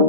I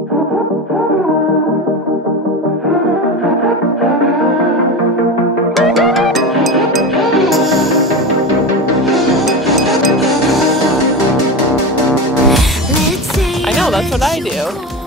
know, that's what I do.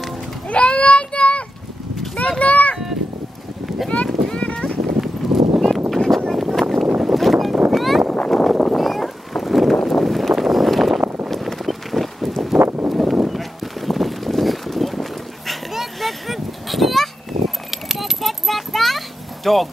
Dog.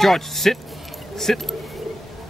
George, sit. Sit.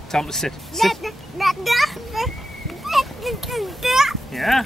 Tell him to sit. Sit. Yeah.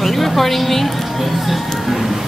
Are you recording me?